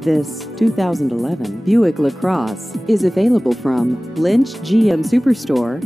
This 2011 Buick LaCrosse is available from Lynch GM Superstore.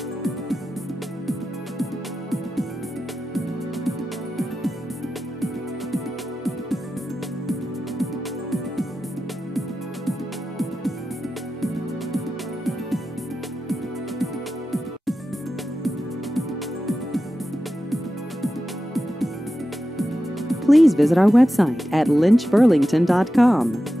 Please visit our website at lynchburlington.com.